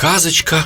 Казочка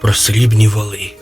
про срібні воли.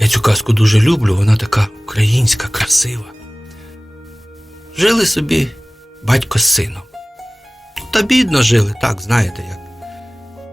Я цю казку дуже люблю, вона така українська, красива. Жили собі батько з сином. Та бідно жили, так, знаєте, як.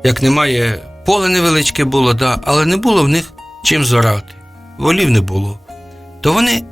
Як немає, поле невеличке було, да, але не було в них чим зорати. Волів не було. То вони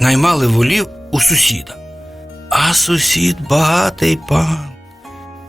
наймали волів у сусіда. А сусід багатий пан.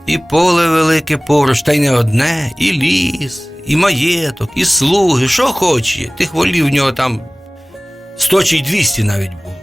І поле велике поруч, та й не одне, і ліс, і маєток, і слуги, що хоче. Тих волів в нього там сто чи двісті навіть було.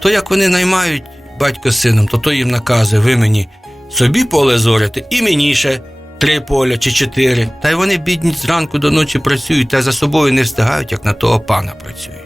То як вони наймають батько з сином, то той їм наказує, ви мені собі поле зорите, і мені ще три поля чи чотири. Та й вони бідні зранку до ночі працюють, та за собою не встигають, як на того пана працюють.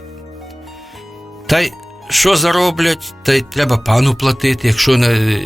Та й що зароблять, та й треба пану платити, якщо не,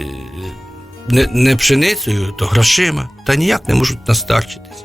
не, не пшеницею, то грошима, та ніяк не можуть настарчитись.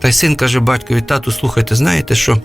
Та й син каже батькові, тату, слухайте, знаєте що?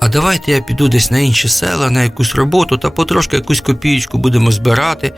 А давайте я піду десь на інші села, на якусь роботу, та потрошки якусь копієчку будемо збирати,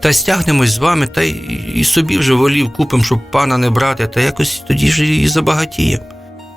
та стягнемось з вами, та й і собі вже волів купимо, щоб пана не брати, та якось тоді ж і забагатіємо.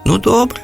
Ну, добре.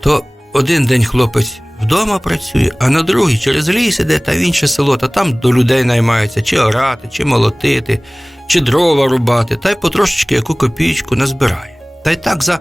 То один день хлопець вдома працює, а на другий через ліс іде та в інше село, та там до людей наймається, чи орати, чи молотити, чи дрова рубати, та й потрошечки яку копійку назбирає. Та й так за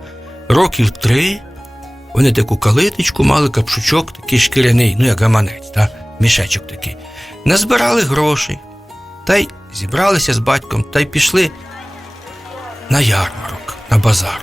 років три вони таку калиточку мали капшучок, такий шкіряний, ну як гаманець, та мішечок такий. Назбирали грошей, та й зібралися з батьком, та й пішли на ярмарок, на базар,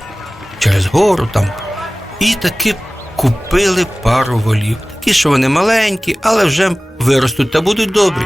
через гору там. І таки купили пару волів. Такі, що вони маленькі, але вже виростуть та будуть добрі.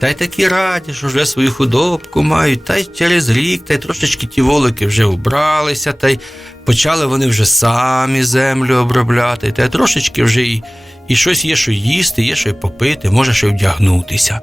Та й такі раді, що вже свою худобку мають, та й через рік, та й трошечки ті волики вже убралися, та й почали вони вже самі землю обробляти, та й трошечки вже і, і щось є, що їсти, є що й попити, може ще й вдягнутися.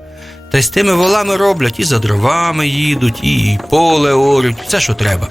Та й з тими волами роблять і за дровами їдуть, і поле орють, все, що треба.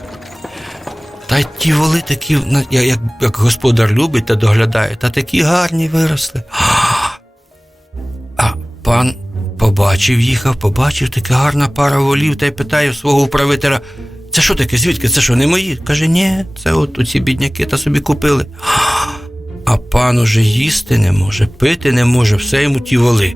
Та ті воли такі, як, як господар любить та доглядає, та такі гарні виросли. А пан побачив, їхав, побачив така гарна пара волів та й питає свого управителя: це що таке? Звідки? Це що, не мої? Каже, ні, це от оці бідняки та собі купили. А пан уже їсти не може, пити не може, все йому ті воли.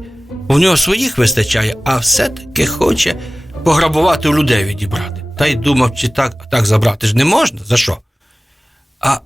У нього своїх вистачає, а все-таки хоче пограбувати у людей відібрати. Та й думав, чи так, так забрати ж не можна? За що? А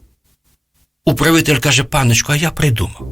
управитель каже, паночку, а я придумав.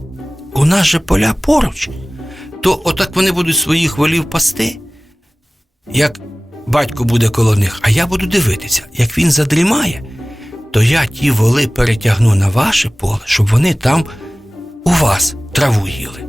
У нас же поля поруч, то отак вони будуть своїх волів пасти, як батько буде коло них, а я буду дивитися, як він задрімає, то я ті воли перетягну на ваше поле, щоб вони там у вас траву їли.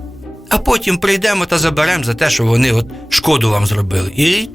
А потім прийдемо та заберемо за те, що вони от шкоду вам зробили. І,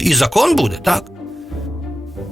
і закон буде, так?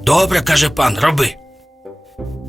Добре, каже пан, роби.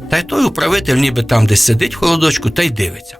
Та й той управитель ніби там десь сидить в холодочку та й дивиться.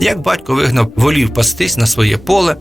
Як батько вигнав волів пастись на своє поле.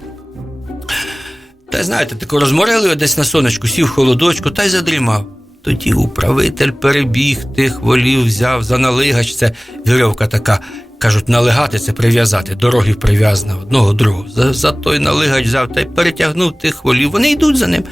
Та знаєте, тако розморили його десь на сонечку, сів в холодочку та й задрімав. Тоді управитель перебіг тих волів, взяв за налигач, це вірьовка така. Кажуть, налигати це прив'язати, дорогів прив'язана одного другого. За, за той налигач взяв та й перетягнув тих волів. Вони йдуть за ним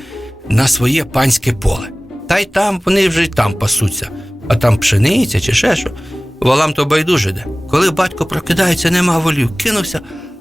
на своє панське поле. Та й там вони вже й там пасуться, а там пшениця чи ще що. Волам то байдуже йде. Коли батько прокидається, нема волів, кинувся,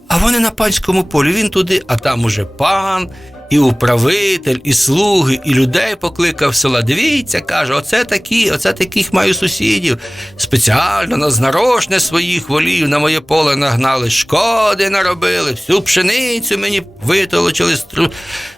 а вони на панському полі. Він туди, а там уже пан, і управитель, і слуги, і людей покликав села. Дивіться, каже, оце такі, оце таких маю сусідів. Спеціально на знарошне своїх волів на моє поле нагнали, шкоди наробили, всю пшеницю мені витолочили.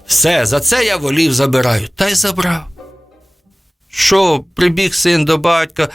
Все, за це я волів забираю. Та й забрав. Що, прибіг син до батька.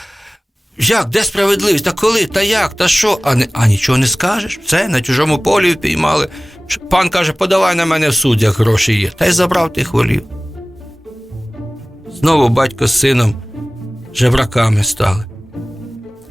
Як, де справедливість? Та коли? Та як? Та що? А, не, а нічого не скажеш? Все, на чужому полі впіймали. Пан каже, подавай на мене в суд, як гроші є. Та й забрав тих волів. Знову батько з сином жебраками стали.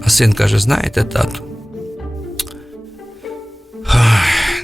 А син каже: знаєте, тату,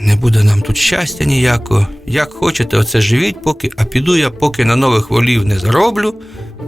не буде нам тут щастя ніякого. Як хочете, оце живіть поки, а піду я, поки на нових волів не зароблю,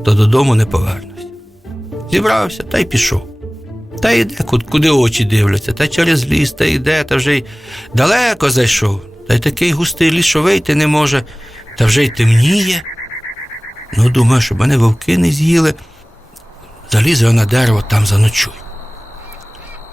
то додому не повернусь. Зібрався та й пішов. Та йде, ку- куди очі дивляться, та через ліс, та йде, та вже й далеко зайшов. Та й такий густий ліс, що вийти не може, та вже й темніє. Ну, думаю, щоб мене вовки не з'їли. Заліз я на дерево, там заночую.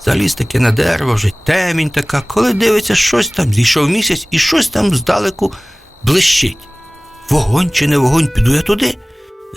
Заліз таки на дерево, вже темінь така, коли дивиться, щось там, зійшов місяць і щось там здалеку блищить. Вогонь чи не вогонь, піду я туди.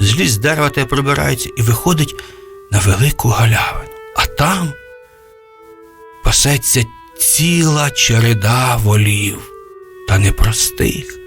Зліз з дерева те пробирається і виходить на велику галявину. А там пасеться ціла череда волів, та не простих,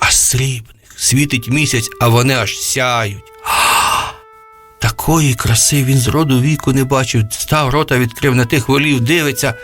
а срібних. Світить місяць, а вони аж сяють. Такої краси він з роду віку не бачив, став рота відкрив на тих волів, дивиться.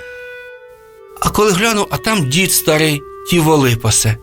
А коли глянув, а там дід старий, ті воли пасе.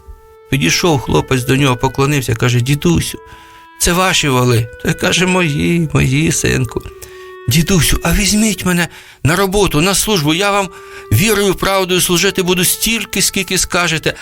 Підійшов хлопець до нього, поклонився, каже: Дідусю, це ваші воли. Той каже, мої, мої, синку. Дідусю, а візьміть мене на роботу, на службу. Я вам вірою, правдою служити буду стільки, скільки скажете,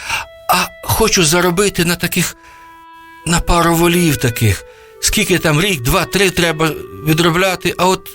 а хочу заробити на таких, на пару волів таких. Скільки там рік, два, три треба відробляти, а от.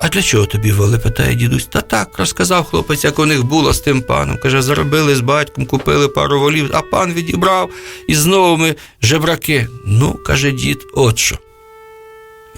А для чого тобі воли? питає дідусь. Та так, розказав хлопець, як у них було з тим паном. Каже, заробили з батьком, купили пару волів, а пан відібрав і знову ми жебраки. Ну, каже дід, от що.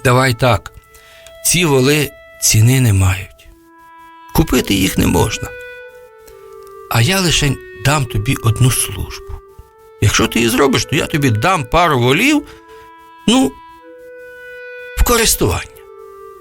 Давай так. Ці воли ціни не мають. Купити їх не можна. А я лише дам тобі одну службу. Якщо ти її зробиш, то я тобі дам пару волів, ну, користування.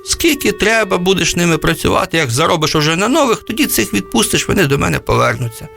Скільки треба будеш ними працювати, як заробиш уже на нових, тоді цих відпустиш, вони до мене повернуться.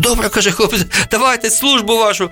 Добре, каже хлопець, давайте службу вашу.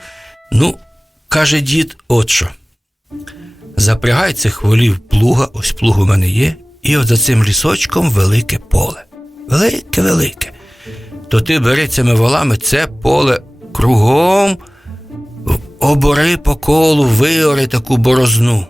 Ну, каже дід, от що. Запрягай цих волів плуга, ось плуг у мене є, і от за цим лісочком велике поле. Велике, велике. То ти бери цими волами це поле кругом, обори по колу, виори таку борозну.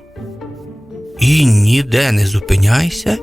І ніде не зупиняйся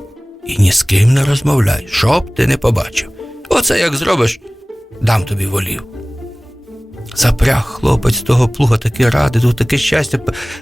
і ні з ким не розмовляй, щоб ти не побачив. Оце як зробиш, дам тобі волів. Запряг хлопець того плуга таке ради, тут таке щастя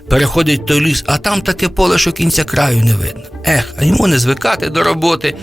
переходить той ліс, а там таке поле, що кінця краю не видно. Ех, а йому не звикати до роботи.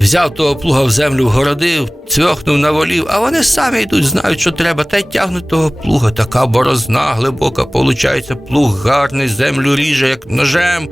Взяв того плуга в землю вгородив, цьохнув на волів, а вони самі йдуть, знають, що треба, та й тягнуть того плуга. Така борозна глибока, получається, плуг гарний, землю ріже, як ножем.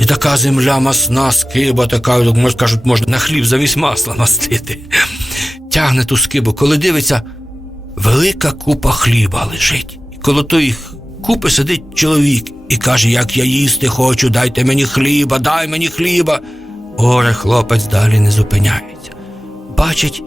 І така земля масна, скиба, така, як кажуть, можна на хліб замість масла мастити. Тягне ту скибу, коли дивиться, велика купа хліба лежить. І коло тої купи сидить чоловік і каже, як я їсти хочу, дайте мені хліба, дай мені хліба. Оре хлопець далі не зупиняється. Бачить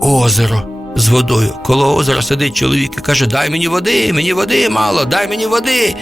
озеро з водою. Коло озера сидить чоловік і каже, дай мені води, мені води мало, дай мені води.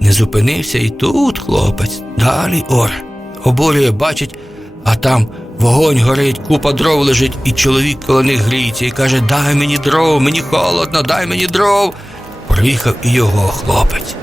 Не зупинився і тут хлопець. Далі оре. Оборює, бачить, а там вогонь горить, купа дров лежить, і чоловік коло них гріється і каже: Дай мені дров, мені холодно, дай мені дров. Приїхав і його хлопець.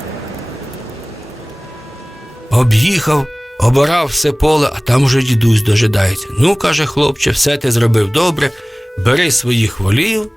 Об'їхав, обирав все поле, а там уже дідусь дожидається. Ну, каже хлопче, все ти зробив добре, бери своїх волів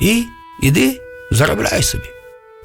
і іди, заробляй собі.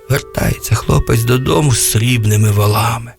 Вертається хлопець додому з срібними волами.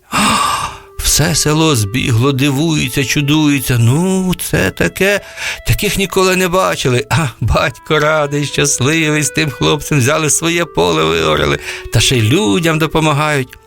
Все село збігло, дивується, чудується. Ну, це таке, таких ніколи не бачили. А батько радий, щасливий з тим хлопцем взяли своє поле, виорали, та ще й людям допомагають.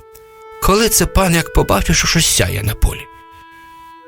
Коли це пан як побачив, що щось сяє на полі.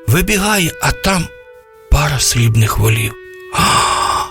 Вибігає, а там пара срібних волів. А!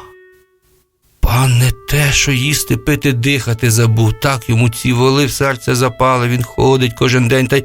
Пан не те, що їсти, пити, дихати забув. Так йому ці воли в серце запали, він ходить кожен день та й.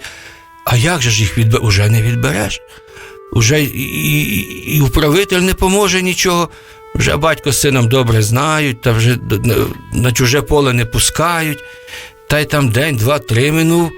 А як же ж їх відбереш? Уже не відбереш. Уже і, і, і управитель не поможе нічого. Вже батько з сином добре знають, та вже на, чуже поле не пускають. Та й там день, два, три минув.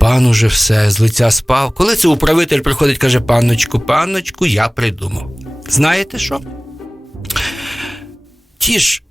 Пан уже все з лиця спав. Коли це управитель приходить, каже: панночку, панночку, я придумав. Знаєте що? Ті ж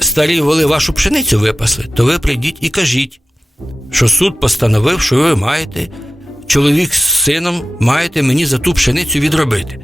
старі воли вашу пшеницю випасли, то ви прийдіть і кажіть, що суд постановив, що ви маєте, чоловік з сином маєте мені за ту пшеницю відробити.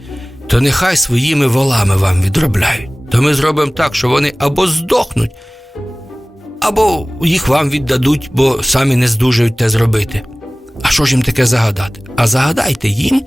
То нехай своїми волами вам відробляють. То ми зробимо так, що вони або здохнуть, або їх вам віддадуть, бо самі не здужають те зробити. А що ж їм таке загадати? А загадайте їм,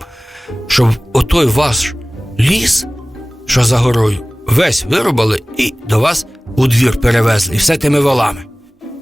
щоб отой ваш ліс, що за горою, весь вирубали і до вас у двір перевезли, все тими волами.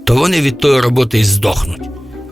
То вони від тої роботи і здохнуть.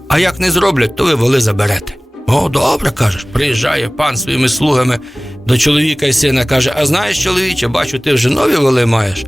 А як не зроблять, то ви воли заберете. О, добре, кажеш, приїжджає пан своїми слугами до чоловіка і сина каже: А знаєш, чоловіче, бачу, ти вже нові воли маєш,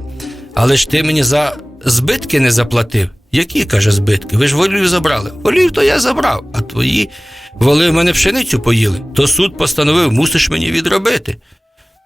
але ж ти мені за збитки не заплатив. Які, каже, збитки? Ви ж волів забрали. Волів то я забрав, а твої воли в мене пшеницю поїли. То суд постановив, мусиш мені відробити.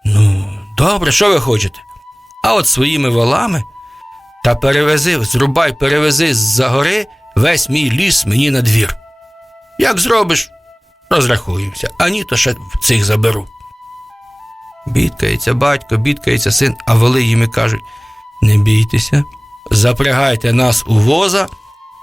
Ну, добре, що ви хочете? А от своїми волами та перевези, зрубай, перевези з-за гори весь мій ліс мені на двір. Як зробиш, розрахуємося, а ні, то ще цих заберу. Бідкається батько, бідкається син, а воли їм і кажуть: не бійтеся, запрягайте нас у воза,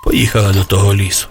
поїхали до того лісу.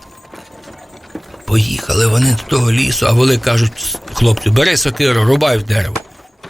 Поїхали вони до того лісу, а воли кажуть хлопцю, бери сокиру, рубай в дерево.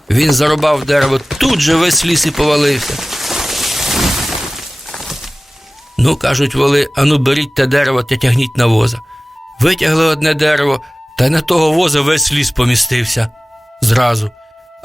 Він зарубав дерево, тут же весь ліс і повалився. Ну, кажуть воли, ану беріть те дерево та тягніть на воза. Витягли одне дерево, та на того воза весь ліс помістився зразу.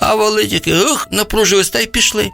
А воли тільки ух, напружились та й пішли.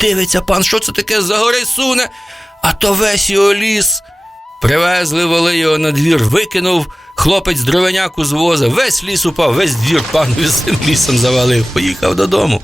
Дивиться пан, що це таке за гори суне, а то весь його ліс. Привезли воли його на двір, викинув хлопець дровеняку з воза, весь ліс упав, весь двір панові цим лісом завалив, поїхав додому.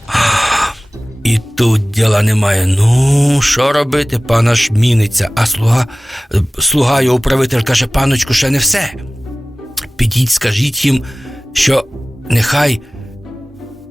І тут діла немає. Ну, що робити, пана ж міниться, а слуга, слуга його управитель каже, паночку, ще не все. Підіть, скажіть їм, що нехай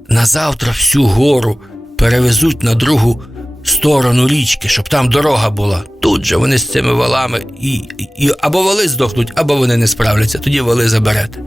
на завтра всю гору перевезуть на другу сторону річки, щоб там дорога була. Тут же вони з цими валами і, і або воли здохнуть, або вони не справляться, тоді воли заберете.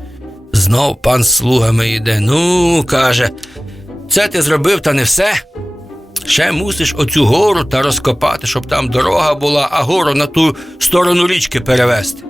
Знов пан з слугами йде. Ну, каже, це ти зробив, та не все. Ще мусиш оцю гору та розкопати, щоб там дорога була, а гору на ту сторону річки перевезти.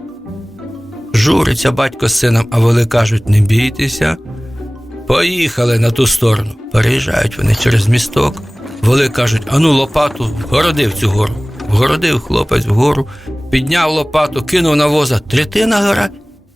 Журиться батько з сином, а воли кажуть: не бійтеся. Поїхали на ту сторону. Переїжджають вони через місток. Воли кажуть, ану лопату, вгородив цю гору. Вгородив хлопець вгору, підняв лопату, кинув на воза. Третина гора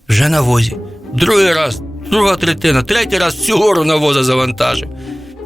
вже на возі. Другий раз, друга третина, третій раз всю гору на воза завантажив.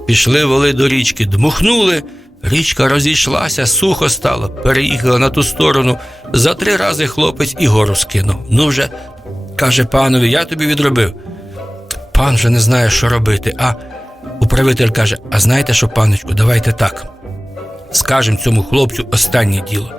Пішли воли до річки, дмухнули. Річка розійшлася, сухо стало, переїхала на ту сторону. За три рази хлопець і гору скинув. Ну вже, каже панові, я тобі відробив. Пан вже не знає, що робити. А управитель каже: А знаєте що, паночку, давайте так. Скажемо цьому хлопцю останнє діло.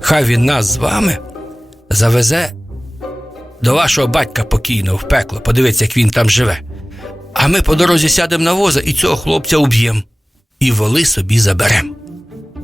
Хай він нас з вами завезе до вашого батька покійного в пекло, подивиться, як він там живе. А ми по дорозі сядемо на воза і цього хлопця уб'ємо. І воли собі заберемо.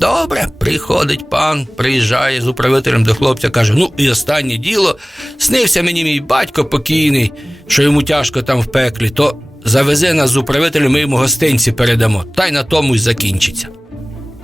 Добре, приходить пан, приїжджає з управителем до хлопця, каже: ну і останнє діло, снився мені мій батько покійний, що йому тяжко там в пеклі, то завезе нас з управителем, ми йому гостинці передамо, та й на тому й закінчиться.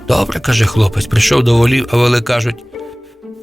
Добре, каже хлопець, прийшов до волів, а воли кажуть: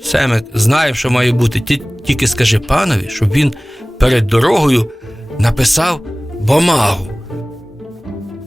все, ми знаємо, що має бути. Ти тільки скажи панові, щоб він перед дорогою написав бумагу,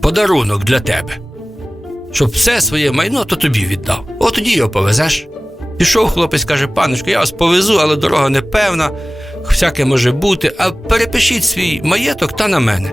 подарунок для тебе щоб все своє майно то тобі віддав. От тоді його повезеш. Пішов хлопець, каже, паночко, я вас повезу, але дорога непевна, всяке може бути, а перепишіть свій маєток та на мене.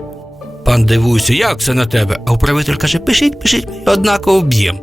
Пан дивується, як це на тебе? А управитель каже, пишіть, пишіть, однаково б'єм.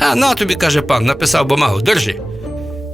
А на тобі, каже пан, написав бумагу, держи.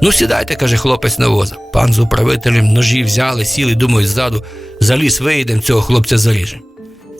Ну, сідайте, каже хлопець на воза. Пан з управителем ножі взяли, сіли, думають, ззаду, за ліс виїдемо, цього хлопця заріжемо.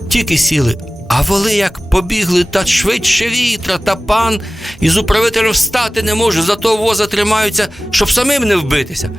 Тільки сіли, а воли як побігли та швидше вітра, та пан із управителем встати не може, зато воза тримаються, щоб самим не вбитися.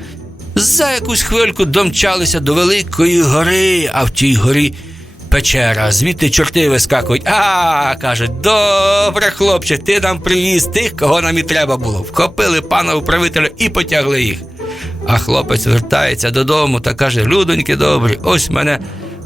За якусь хвильку домчалися до великої гори, а в тій горі печера, звідти чорти вискакують. А, кажуть, добре, хлопче, ти нам привіз тих, кого нам і треба було. Вхопили пана управителя і потягли їх. А хлопець вертається додому та каже: Людоньки добрі, ось мене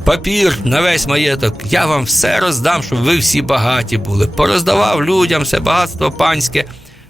папір на весь маєток. Я вам все роздам, щоб ви всі багаті були. Пороздавав людям все багатство панське,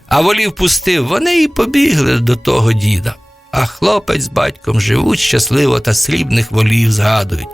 а волів пустив. Вони і побігли до того діда. А хлопець з батьком живуть щасливо та срібних волів згадують.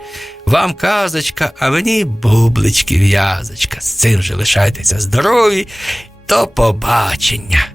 Вам казочка, а мені бублички в'язочка. З цим же лишайтеся здорові. До побачення.